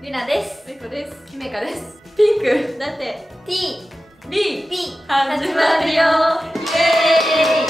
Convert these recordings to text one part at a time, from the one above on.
りなです。リコです。姫香です。ピンク。だって T B 始まるよ。イエ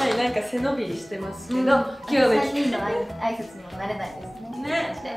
はいなんか背伸びしてますけど、ーイ今日の3企人の挨拶にもなれないですね。画ねして。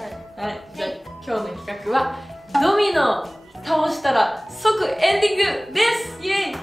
はい。じゃあ今日の企画はドミノ倒したら即エンディングです。イエイ。イエーイ。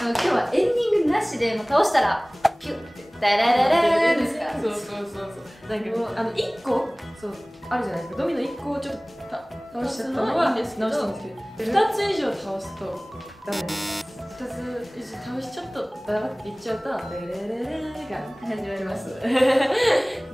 今日はエンディングなしでもう倒したらピュッてダララララですか？らそうそうそうそう。なんかあの1個？そうあるじゃないですか。ドミノ1個をちょっとた倒しちゃったのは直したんですけど2つ以上倒すとダメです。2つ以上倒しちょっとダラっていっちゃうとレレレレが始まります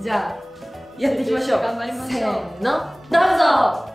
じゃあやっていきましょう頑張りましょうせーのどうぞ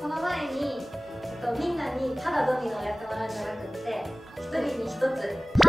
その前に、だドミノをやってもらうんじゃなくって一人に一つ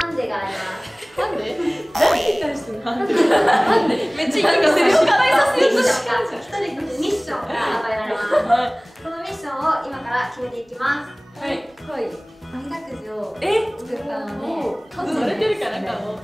ハンデ。がありますなんで誰に対しての判定なんでめっちゃいいかそれを失敗させようとし一ミッションが与えられますはそのミッションを今から決めていきますいはいはい網だくじをえ作ったのでもう数割れてるからか顔あ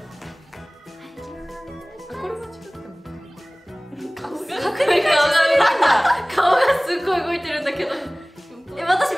これ間違ったの隠れ顔が顔がすごい動いてるんだけど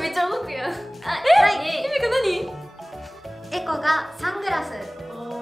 めっちゃ動くやん。あえ姫か何？エコがサングラス。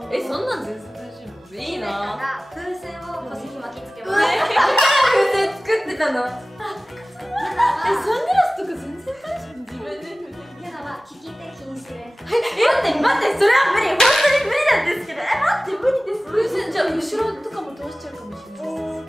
えそんなん全然大丈夫？いいな。が風船を腰に巻きつけます。風船作ってたの。えサングラスとか全然大丈夫自分でユナは利き手禁止です待って待ってそれは無理本当に無理なんですけどえ待って無理です風船じゃあ後ろとかも通しちゃうかもしれないそう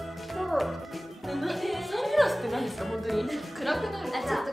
えサングラスって何ですか本当に暗くなるあじゃあはい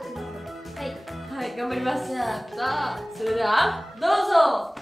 はい頑張ります。じゃあそれではどうぞ。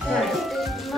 でも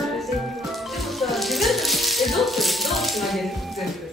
さ自分えどうするどうつなげる全部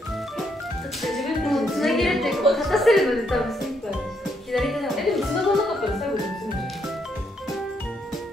自分もうつなげるってこう立たせるので多分精一杯です。左手でもえでも繋がなかったら最後でない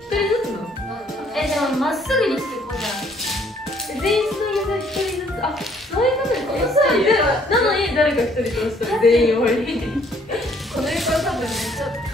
一人ずつなのえでもまっすぐにしてこう。じゃんえ全員つなげて一人ずつ。あそういうことですえねそうでなのに誰か一人通したら全員終わりこの横は多分めっちゃ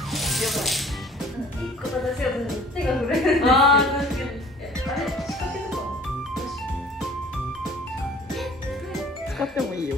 使ってもいいよ。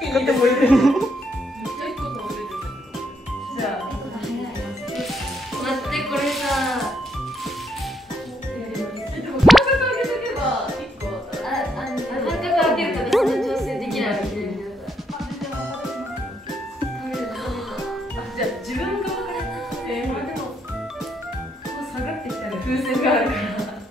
使ってもいいよ。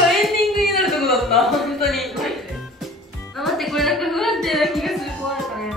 待って今エンディングになるとこだった。本当に。あ待ってこれなんか不安定な気がする怖いからやめる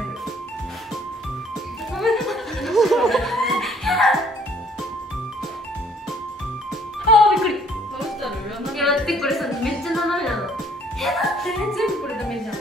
あーびっくりどうしたのいや待ってこれさめっちゃ斜めなの。え待って全部これダメじゃん。ど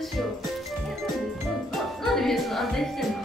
うしよう。えなんでななんでみんなその安定してんの？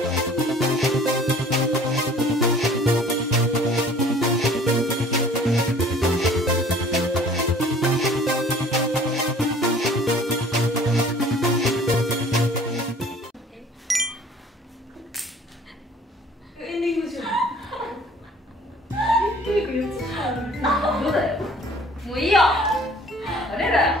もういいよ。あれだよ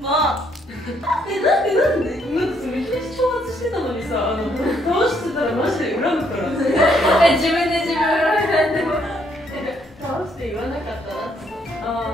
もう。えなんでなんで？なんかそれめっちゃ挑発してたのにさあの倒してたらマジで恨むから。え自分で自分が選んで 倒して言わなかったなああえじゃあもう喋